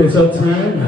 it's up time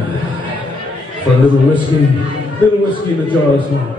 for a little whiskey, little whiskey in a jar of smile.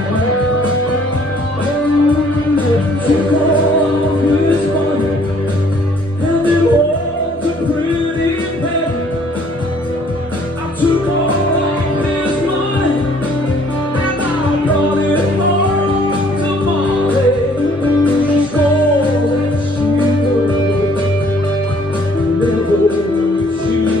you.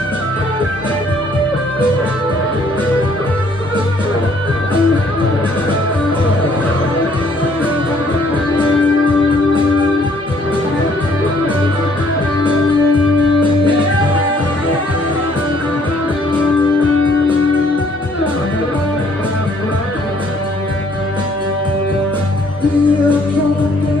you.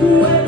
Where